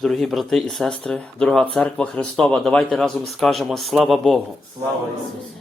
Дорогі брати і сестри, дорога церква Христова, давайте разом скажемо слава Богу. Слава Ісусу!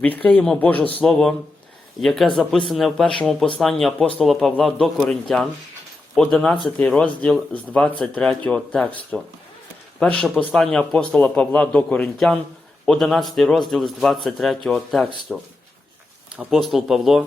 Відкриємо Боже Слово, яке записане в першому посланні апостола Павла до Коринтян, 11 розділ з 23 тексту. Перше послання апостола Павла до Коринтян, 11 розділ з 23 тексту. Апостол Павло,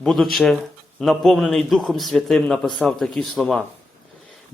будучи наповнений Духом Святим, написав такі слова.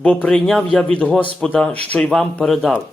Бо прийняв я від Господа, що й вам передав,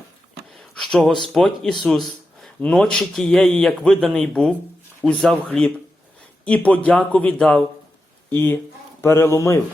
що Господь Ісус ночі тієї, як виданий був, узяв хліб, і подяку віддав, і переломив,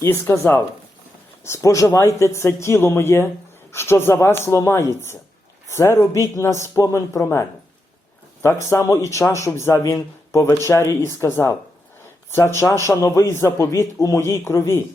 і сказав: Споживайте це тіло моє, що за вас ломається, це робіть на спомин про мене. Так само і чашу взяв він по вечері і сказав: Ця чаша новий заповіт у моїй крові.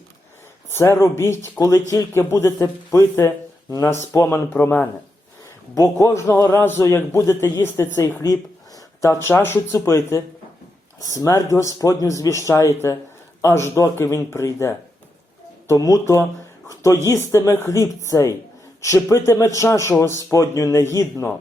Це робіть, коли тільки будете пити на спомин про мене. Бо кожного разу, як будете їсти цей хліб та чашу цю пити, смерть Господню звіщаєте, аж доки він прийде. Тому то, хто їстиме хліб цей, чи питиме чашу Господню негідно,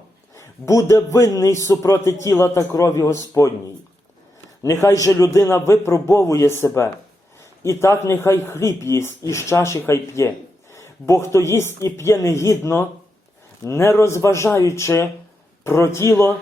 буде винний супроти тіла та крові Господній. Нехай же людина випробовує себе, і так нехай хліб їсть, і з чаші хай п'є. Бо хто їсть і п'є негідно, не розважаючи про тіло,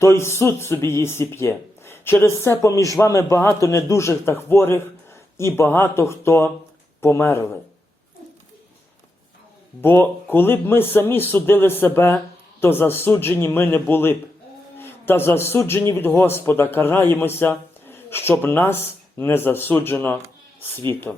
той суд собі їсть і п'є. Через це поміж вами багато недужих та хворих, і багато хто померли. Бо коли б ми самі судили себе, то засуджені ми не були б. Та засуджені від Господа караємося, щоб нас не засуджено світом.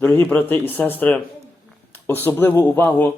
Дорогі брати і сестри, особливу увагу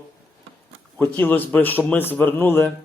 хотілося б, щоб ми звернули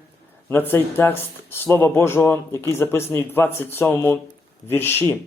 на цей текст Слова Божого, який записаний в 27 вірші.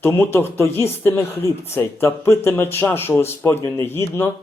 Тому то, хто їстиме хліб цей та питиме чашу Господню негідно,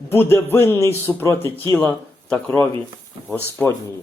буде винний супроти тіла та крові Господньої.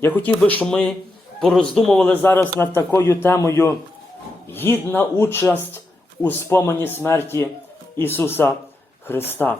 Я хотів би, щоб ми пороздумували зараз над такою темою гідна участь у спомені смерті Ісуса Христа.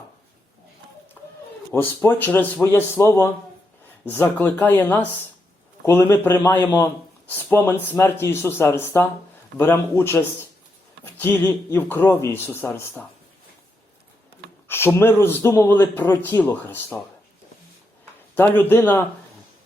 Господь через своє Слово закликає нас, коли ми приймаємо спомин смерті Ісуса Христа, беремо участь в тілі і в крові Ісуса Христа. Щоб ми роздумували про тіло Христове. Та людина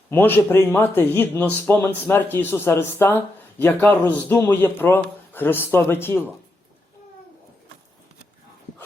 може приймати гідно спомин смерті Ісуса Христа, яка роздумує про Христове тіло.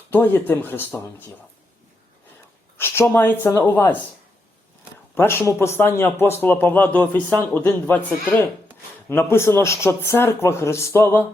Хто є тим Христовим тілом? Що мається на увазі? У першому посланні апостола Павла до Офісян 1.23 написано, що церква Христова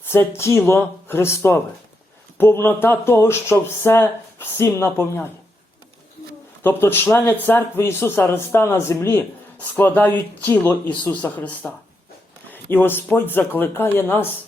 це тіло Христове, повнота того, що все всім наповняє. Тобто члени церкви Ісуса Христа на землі складають тіло Ісуса Христа. І Господь закликає нас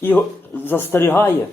і застерігає,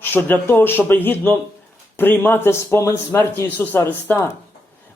що для того, щоб гідно приймати спомин смерті Ісуса Христа,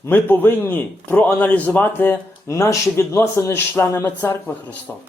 ми повинні проаналізувати наші відносини з членами церкви Христової.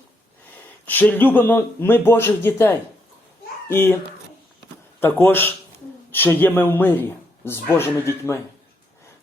Чи любимо ми Божих дітей? І також, чи є ми в мирі з Божими дітьми?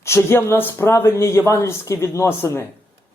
Чи є в нас правильні євангельські відносини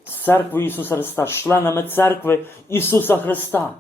з церквою Ісуса Христа, з членами церкви Ісуса Христа?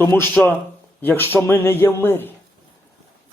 Тому що якщо ми не є в мирі,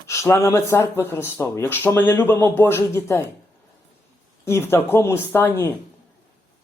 членами церкви Христової, якщо ми не любимо Божих дітей, і в такому стані,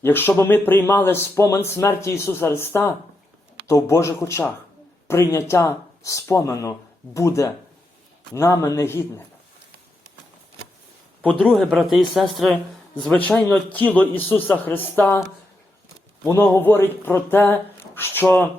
якщо б ми приймали спомин смерті Ісуса Христа, то в Божих очах прийняття спомену буде нами негідним. По-друге, брати і сестри, звичайно, тіло Ісуса Христа, воно говорить про те, що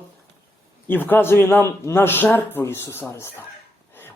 і вказує нам на жертву Ісуса Христа.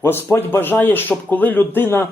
Господь бажає, щоб коли людина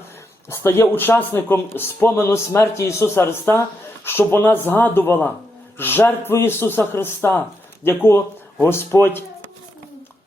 стає учасником спомену смерті Ісуса Христа, щоб вона згадувала жертву Ісуса Христа, яку Господь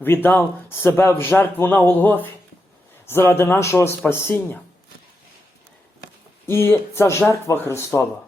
віддав себе в жертву на Голгофі заради нашого спасіння. І ця жертва Христова,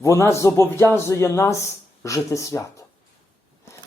вона зобов'язує нас жити свято.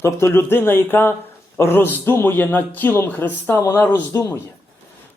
Тобто людина, яка роздумує над тілом Христа, вона роздумує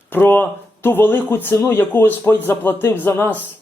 про ту велику ціну, яку Господь заплатив за нас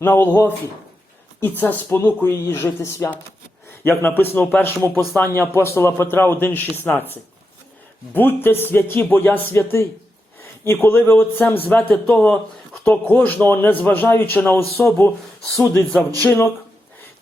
на Голгофі. І це спонукує її жити свято. Як написано у першому посланні апостола Петра 1,16. Будьте святі, бо я святий. І коли ви отцем звете того, хто кожного, незважаючи на особу, судить за вчинок,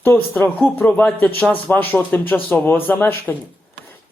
то в страху провадьте час вашого тимчасового замешкання.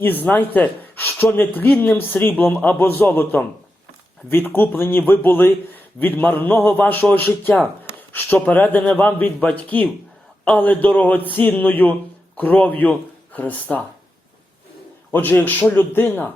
І знайте, що нетлінним сріблом або золотом відкуплені ви були від марного вашого життя, що передане вам від батьків, але дорогоцінною кров'ю Христа. Отже, якщо людина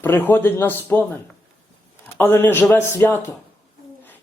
приходить на спомин, але не живе свято,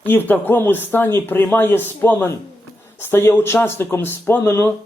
і в такому стані приймає спомин, стає учасником спомину,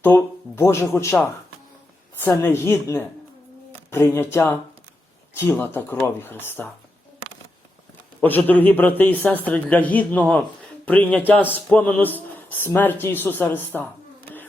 то в Божих очах це негідне прийняття тіла та крові Христа. Отже, дорогі брати і сестри, для гідного прийняття спомену смерті Ісуса Христа,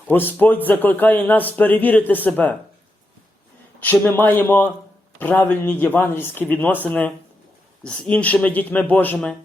Господь закликає нас перевірити себе, чи ми маємо правильні євангельські відносини з іншими дітьми Божими,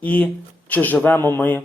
і чи живемо ми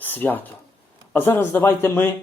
свято. А зараз давайте ми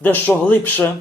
дещо глибше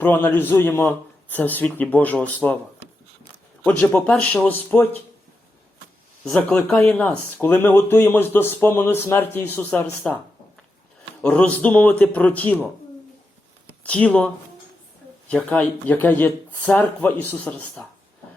проаналізуємо це в світлі Божого Слова. Отже, по-перше, Господь закликає нас, коли ми готуємось до спомену смерті Ісуса Христа, роздумувати про тіло, тіло, яке є церква Ісуса Христа,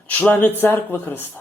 члени церкви Христа.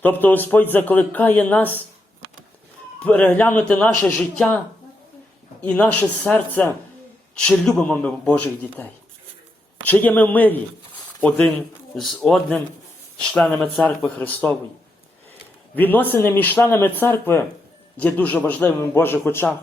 Тобто Господь закликає нас переглянути наше життя і наше серце, чи любимо ми Божих дітей, чи є ми в мирі один з одним членами церкви Христової. Відносини між членами церкви є дуже важливими в Божих очах.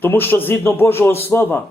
Тому що згідно Божого Слова,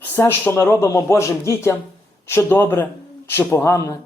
все, що ми робимо Божим дітям, чи добре, чи погане,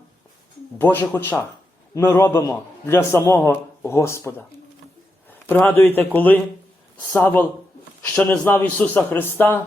в Божих очах ми робимо для самого Господа. Пригадуєте, коли Савол ще не знав Ісуса Христа,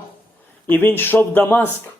і він йшов в Дамаск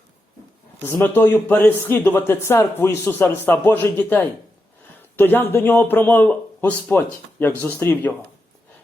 з метою переслідувати церкву Ісуса Христа, Божих дітей, то як до нього промовив Господь, як зустрів його?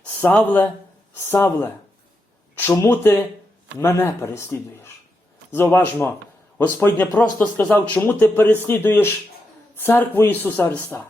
Савле, Савле, чому ти мене переслідуєш? Зауважмо, Господь не просто сказав, чому ти переслідуєш церкву Ісуса Христа,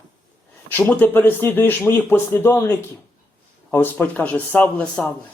чому ти переслідуєш моїх послідовників? А Господь каже: Савле, Савле,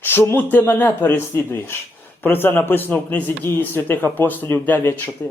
чому ти мене переслідуєш? Про це написано в книзі дії святих апостолів 9.4.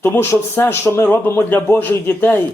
Тому що все, що ми робимо для Божих дітей,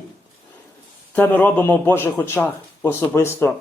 те ми робимо в Божих очах особисто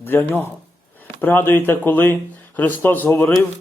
для нього. Пригадуєте, коли Христос говорив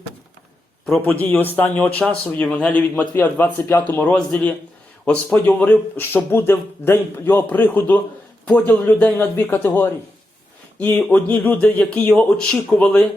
про події останнього часу в Євангелії від Матвія в 25 розділі, Господь говорив, що буде в день його приходу поділ людей на дві категорії. І одні люди, які його очікували,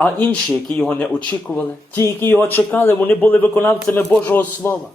а інші, які його не очікували, ті, які його чекали, вони були виконавцями Божого Слова.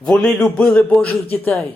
Вони любили Божих дітей.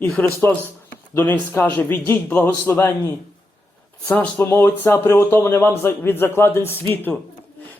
І Христос до них скаже: відіть благословенні, царство мого Отця приготовлене вам від закладень світу,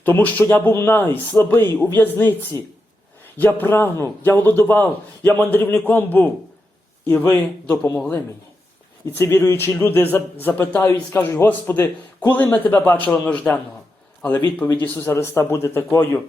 тому що я був нагий, слабий у в'язниці. Я прагнув, я голодував, я мандрівником був, і ви допомогли мені. І ці віруючі люди запитають і скажуть: Господи, коли ми тебе бачили нужденного? Але відповідь Ісуса Христа буде такою: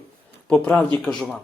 по правді кажу вам,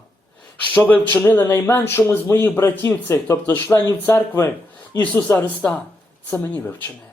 що ви вчинили найменшому з моїх братів цих, тобто членів церкви Ісуса Христа, це мені ви вчинили.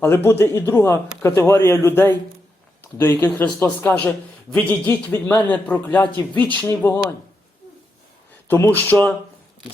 Але буде і друга категорія людей, до яких Христос каже: відійдіть від мене, прокляті, вічний вогонь. Тому що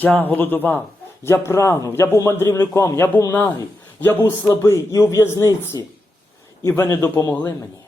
я голодував, я прагнув, я був мандрівником, я був нагий, я був слабий і у в'язниці. І ви не допомогли мені.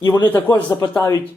І вони також запитають: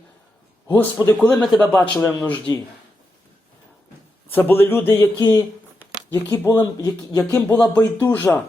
Господи, коли ми тебе бачили в нужді? Це були люди, які, які були, які, яким була байдужа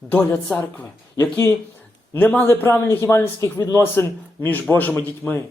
доля церкви, які не мали правильних іванівських відносин між Божими дітьми.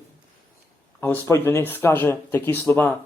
А Господь до них скаже такі слова.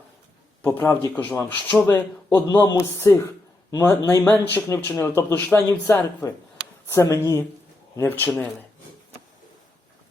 По правді кажу вам, що ви одному з цих найменших не вчинили, тобто членів церкви, це мені не вчинили.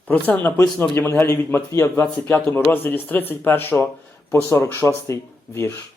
Про це написано в Євангелії від Матвія в 25 розділі з 31 по 46 вірш.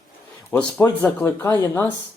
Господь закликає нас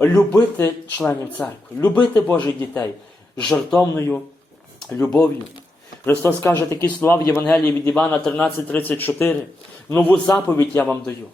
любити членів церкви, любити Божих дітей жертовною любов'ю. Христос каже такі слова в Євангелії від Івана 13:34. Нову заповідь я вам даю.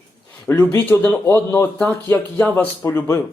Любіть один одного так, як я вас полюбив.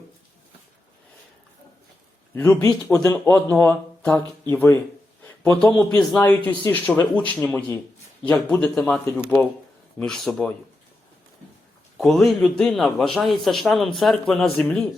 Любіть один одного, так і ви. По тому пізнають усі, що ви учні мої, як будете мати любов між собою. Коли людина вважається членом церкви на землі,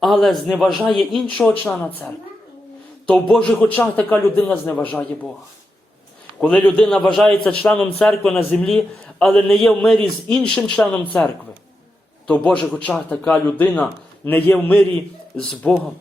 але зневажає іншого члена церкви, то в Божих очах така людина зневажає Бога. Коли людина вважається членом церкви на землі, але не є в мирі з іншим членом церкви, то в Божих очах така людина не є в мирі з Богом.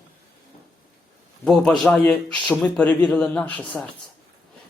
Бог бажає, щоб ми перевірили наше серце.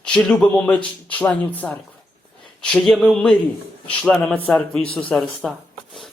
Чи любимо ми членів церкви? Чи є ми в мирі з членами церкви Ісуса Христа?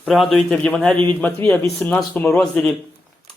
Пригадуєте в Євангелії від Матвія, 18 розділі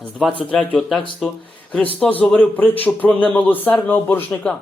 з 23 тексту, Христос говорив притчу про немилосердного боржника.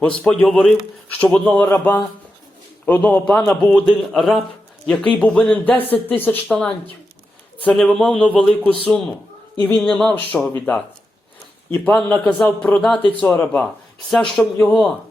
Господь говорив, що в одного раба, одного пана був один раб, який був винен 10 тисяч талантів. Це невимовно велику суму, і він не мав з чого віддати. І пан наказав продати цього раба, все, що в його,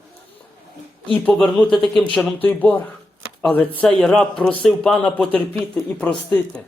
і повернути таким чином той борг. Але цей раб просив пана потерпіти і простити.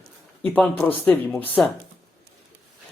І пан простив йому все.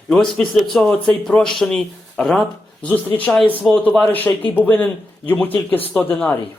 І ось після цього цей прощений раб зустрічає свого товариша, який був винен йому тільки 100 динаріїв.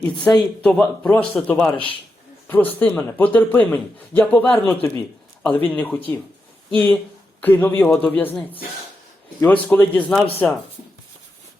І цей това... просить товариш, прости мене, потерпи мені, я поверну тобі. Але він не хотів. І кинув його до в'язниці. І ось коли дізнався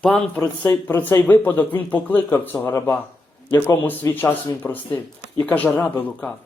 пан про цей, про цей випадок, він покликав цього раба, якому свій час він простив, і каже: рабе лукав.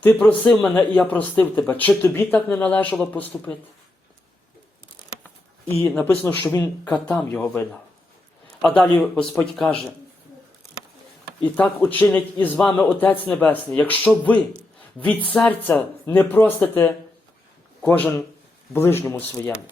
Ти просив мене, і я простив тебе. Чи тобі так не належало поступити? І написано, що він катам його видав. А далі Господь каже: і так учинить із вами Отець Небесний, якщо ви від серця не простите кожен ближньому своєму.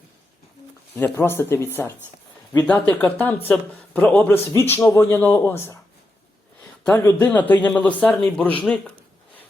Не простите від серця. Віддати катам це прообраз вічного вогняного озера. Та людина, той немилосердний боржник,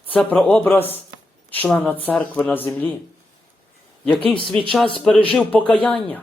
це прообраз члена церкви на землі, який в свій час пережив покаяння,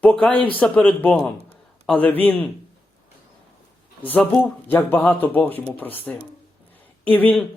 покаявся перед Богом, але він забув, як багато Бог йому простив. І він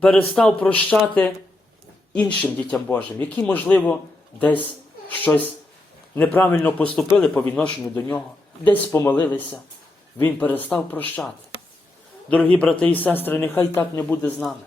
перестав прощати іншим дітям Божим, які, можливо, десь щось неправильно поступили по відношенню до нього, десь помилилися. Він перестав прощати. Дорогі брати і сестри, нехай так не буде з нами.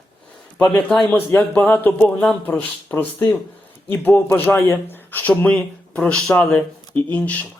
Пам'ятаємо, як багато Бог нам простив, і Бог бажає, щоб ми прощали і іншим.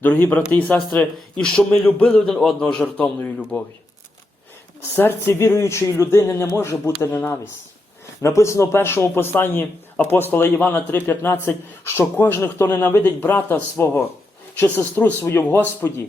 Дорогі брати і сестри, і щоб ми любили один одного жертовною любов'ю. В серці віруючої людини не може бути ненависть. Написано в першому посланні апостола Івана 3,15, що кожен, хто ненавидить брата свого чи сестру свою в Господі,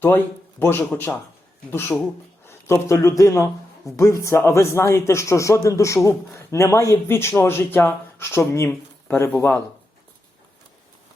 той в Божих очах душогуб. Тобто людина вбивця, а ви знаєте, що жоден душогуб не має вічного життя, що в нім перебувало.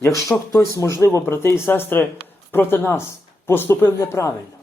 Якщо хтось, можливо, брати і сестри, проти нас поступив неправильно,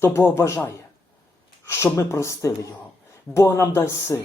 то Бог бажає, щоб ми простили його. Бог нам дасть силу.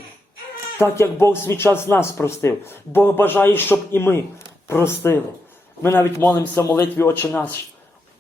Так як Бог свій час нас простив, Бог бажає, щоб і ми простили. Ми навіть молимося в молитві Отче наш.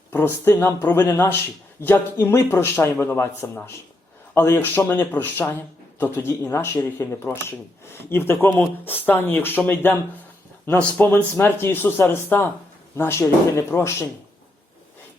Прости нам провини наші, як і ми прощаємо винуватцям нашим. Але якщо ми не прощаємо, то тоді і наші гріхи не прощені. І в такому стані, якщо ми йдемо на спомин смерті Ісуса Христа, наші гріхи не прощені.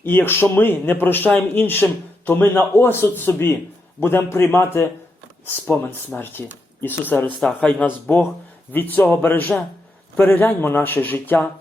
І якщо ми не прощаємо іншим, то ми на осуд собі будемо приймати спомин смерті Ісуса Христа. Хай нас Бог від цього береже. Перегляньмо наше життя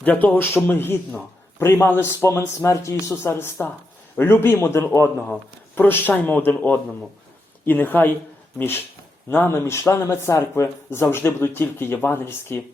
для того, щоб ми гідно приймали спомин смерті Ісуса Христа. Любімо один одного, прощаймо один одному. І нехай між нами, між членами церкви завжди будуть тільки євангельські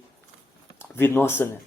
відносини.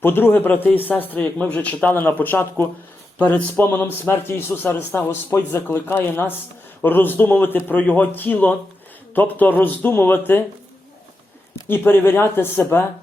По-друге, брати і сестри, як ми вже читали на початку, перед споменом смерті Ісуса Христа Господь закликає нас роздумувати про Його тіло, тобто роздумувати і перевіряти себе,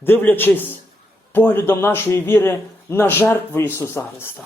дивлячись поглядом нашої віри на жертву Ісуса Христа.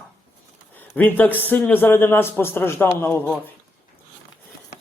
Він так сильно заради нас постраждав на Голгофі.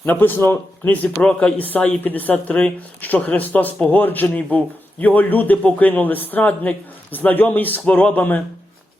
Написано в книзі пророка Ісаї 53, що Христос погорджений був, його люди покинули страдник, знайомий з хворобами,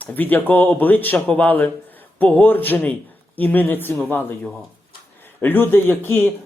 від якого обличчя ховали, погорджений, і ми не цінували Його. Люди, які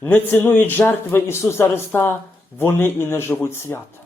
не цінують жертви Ісуса Христа, вони і не живуть свято.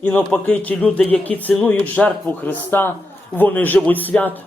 І навпаки, ті люди, які цінують жертву Христа, вони живуть свято.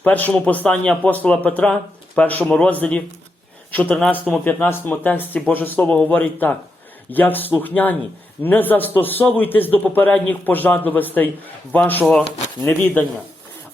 В першому посланні апостола Петра, в першому розділі, 14-15 тексті Боже Слово говорить так: як слухняні, не застосовуйтесь до попередніх пожадливостей вашого невідання,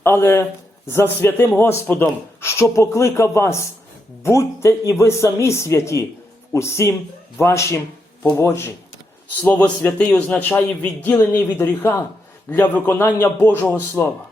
але за святим Господом, що покликав вас, будьте і ви самі святі усім вашим поводженням. Слово святий означає відділений від гріха для виконання Божого Слова.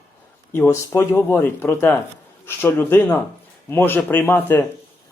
І Господь говорить про те, що людина може приймати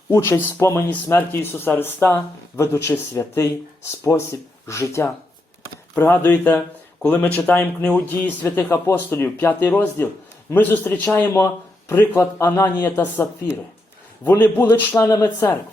участь в спомені смерті Ісуса Христа, ведучи святий спосіб життя. Пригадуєте, коли ми читаємо книгу дії святих апостолів, п'ятий розділ, ми зустрічаємо приклад Ананія та Сапфіри. Вони були членами церкви.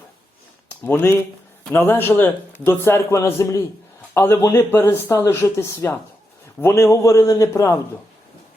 Вони належали до церкви на землі, але вони перестали жити свято. Вони говорили неправду.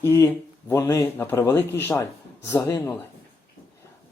І вони, на превеликий жаль, загинули.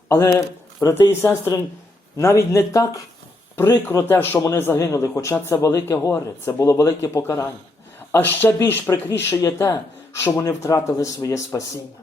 Але, брати і сестри, навіть не так прикро те, що вони загинули, хоча це велике горе, це було велике покарання. А ще більш прикріше є те, що вони втратили своє спасіння.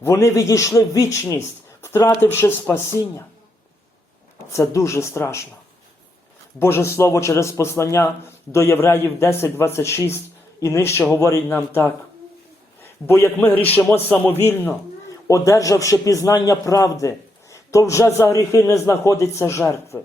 Вони відійшли в вічність, втративши спасіння. Це дуже страшно. Боже Слово через послання до Євреїв 10.26 і нижче говорить нам так. Бо як ми грішимо самовільно, одержавши пізнання правди, то вже за гріхи не знаходиться жертви,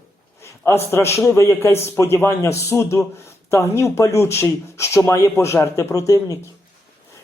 а страшливе якесь сподівання суду та гнів палючий, що має пожерти противників.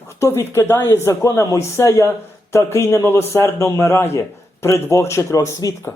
Хто відкидає закона Мойсея, такий немилосердно вмирає при двох чи трьох свідках.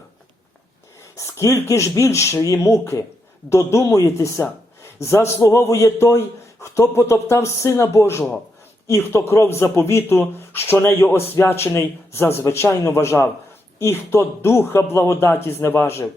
Скільки ж більшої муки, додумуєтеся, заслуговує той, хто потоптав Сина Божого, і хто кров заповіту, що нею освячений, зазвичайно вважав, і хто духа благодаті зневажив.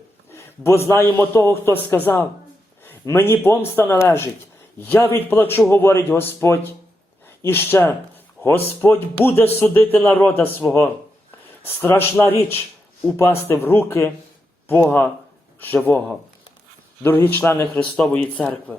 Бо знаємо того, хто сказав: Мені помста належить, я відплачу, говорить Господь. І ще Господь буде судити народа свого. Страшна річ упасти в руки Бога живого. Дорогі члени Христової Церкви,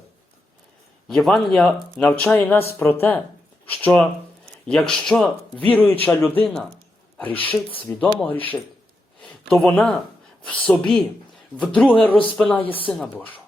Євангелія навчає нас про те, що якщо віруюча людина грішить, свідомо грішить, то вона в собі вдруге розпинає Сина Божого.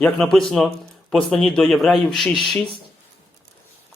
Як написано в посланні до Євреїв 6.6,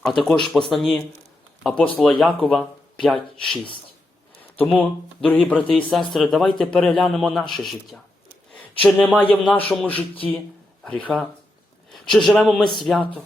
а також в посланні апостола Якова 5.6. Тому, дорогі брати і сестри, давайте переглянемо наше життя. Чи немає в нашому житті гріха? Чи живемо ми свято?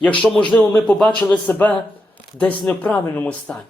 Якщо, можливо, ми побачили себе десь в неправильному стані,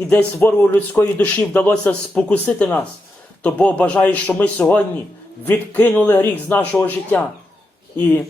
і десь ворогу людської душі вдалося спокусити нас, то Бог бажає, що ми сьогодні відкинули гріх з нашого життя і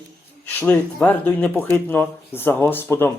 йшли твердо і непохитно за Господом,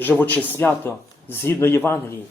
живучи свято згідно Євангелії.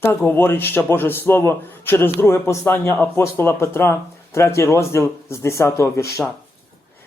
Так говорить ще Боже Слово через друге послання апостола Петра, третій розділ з 10 вірша.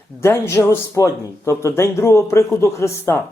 День же Господній, тобто день другого приходу Христа,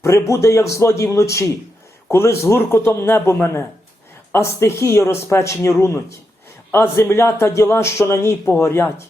прибуде, як злодій вночі, коли з гуркотом небо мене, а стихії розпечені рунуть, а земля та діла, що на ній погорять.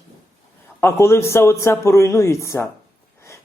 А коли все оце поруйнується,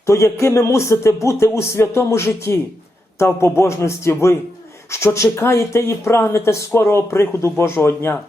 то якими мусите бути у святому житті та в побожності ви, що чекаєте і прагнете скорого приходу Божого дня,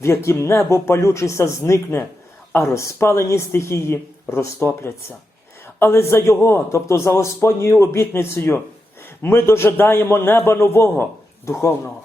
в яким небо палючися зникне, а розпалені стихії розтопляться. Але за Його, тобто за Господньою обітницею, ми дожидаємо неба нового, духовного,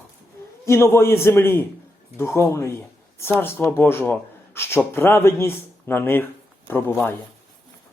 і нової землі, духовної, Царства Божого, що праведність на них пробуває.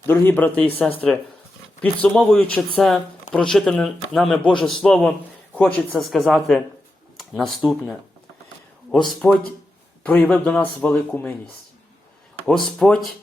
Дорогі брати і сестри, підсумовуючи це прочитане нами Боже Слово, хочеться сказати наступне. Господь проявив до нас велику милість. Господь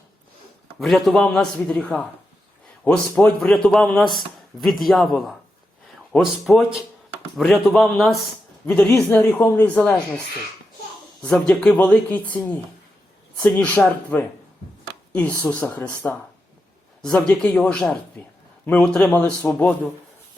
врятував нас від гріха. Господь врятував нас від дьявола. Господь врятував нас від різних гріховних залежностей завдяки великій ціні, ціні жертви Ісуса Христа. Завдяки Його жертві ми отримали свободу,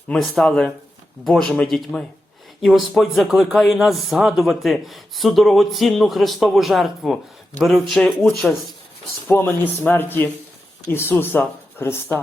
ми стали Божими дітьми. І Господь закликає нас згадувати цю дорогоцінну Христову жертву, беручи участь в спомені смерті Ісуса Христа.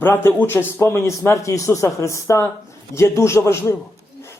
Брати участь в спомені смерті Ісуса Христа є дуже важливо,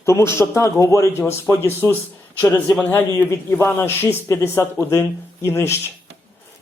тому що так говорить Господь Ісус через Євангелію від Івана 6,51 і нижче.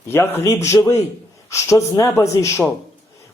Я хліб живий, що з неба зійшов.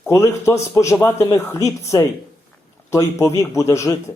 Коли хто споживатиме хліб цей, той повік буде жити.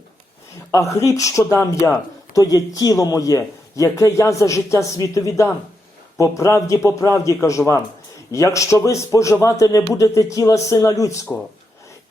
А хліб, що дам я, то є тіло моє, яке я за життя світу віддам. По правді, по правді кажу вам, якщо ви споживати не будете тіла сина людського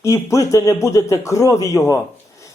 і пити не будете крові Його,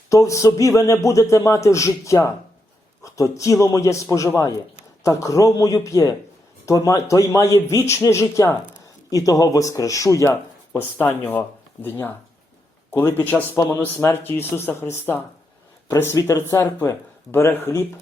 то в собі ви не будете мати життя. Хто тіло моє споживає та кров мою п'є, той має вічне життя, і того воскрешу я останнього дня. Коли під час спомену смерті Ісуса Христа пресвітер церкви бере хліб,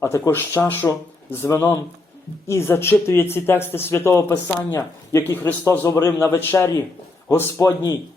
а також чашу з вином і зачитує ці тексти святого Писання, які Христос говорив на вечері Господній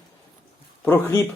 про хліб,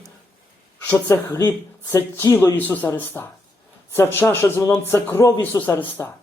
що це хліб це тіло Ісуса Христа. Ця чаша з вином це кров Ісуса Христа.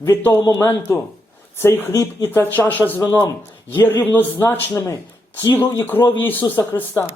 Від того моменту цей хліб і та чаша з вином є рівнозначними тілу і крові Ісуса Христа.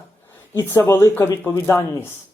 І це велика відповідальність.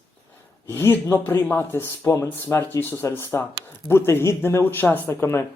Гідно приймати спомин смерті Ісуса Христа, бути гідними учасниками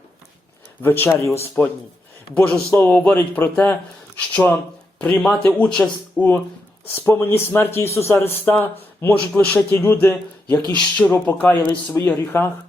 вечері Господній. Боже Слово говорить про те, що приймати участь у спомені смерті Ісуса Христа можуть лише ті люди, які щиро покаялись в своїх гріхах,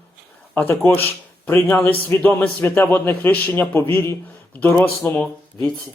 а також прийняли свідоме святе водне хрещення по вірі в дорослому віці.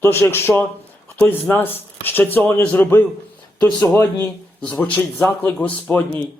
Тож, якщо хтось з нас ще цього не зробив, то сьогодні звучить заклик Господній,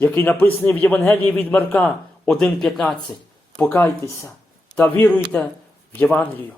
який написаний в Євангелії від Марка 1,15. Покайтеся та віруйте в Євангелію.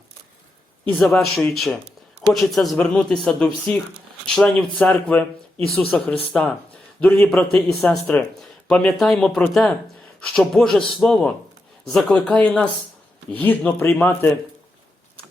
І завершуючи, хочеться звернутися до всіх членів церкви Ісуса Христа. Дорогі брати і сестри, пам'ятаймо про те, що Боже Слово закликає нас гідно приймати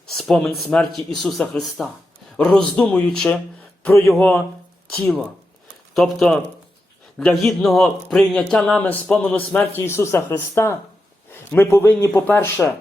спомин смерті Ісуса Христа, роздумуючи про Його тіло. Тобто, для гідного прийняття нами спомену смерті Ісуса Христа, ми повинні, по-перше,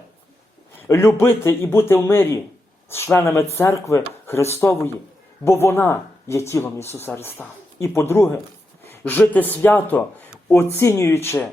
любити і бути в мирі з членами церкви Христової, бо вона є тілом Ісуса Христа. І по-друге, жити свято, оцінюючи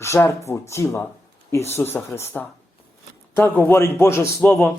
жертву тіла Ісуса Христа. Так говорить Боже Слово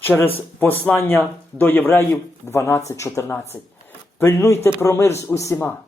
через послання до євреїв 12.14. Пильнуйте про мир з усіма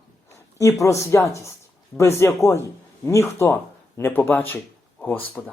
і про святість, без якої ніхто не побачить Господа.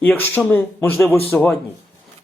І якщо ми, можливо, сьогодні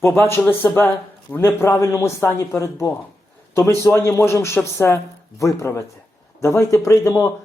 побачили себе в неправильному стані перед Богом, то ми сьогодні можемо ще все виправити. Давайте прийдемо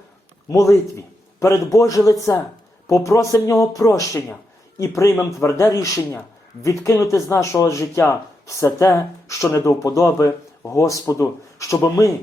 в молитві перед Боже лице, попросимо нього прощення і приймемо тверде рішення відкинути з нашого життя все те, що не до вподоби Господу, щоб ми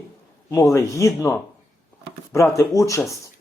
могли гідно брати участь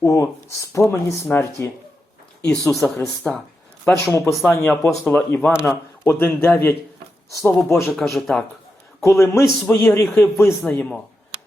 у спомені смерті Ісуса Христа. В першому посланні апостола Івана 1.9 Слово Боже каже так: коли ми свої гріхи визнаємо,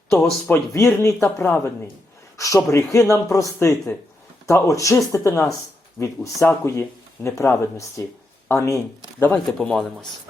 то Господь вірний та праведний, щоб гріхи нам простити та очистити нас від усякої неправедності. Амінь. Давайте помолимось.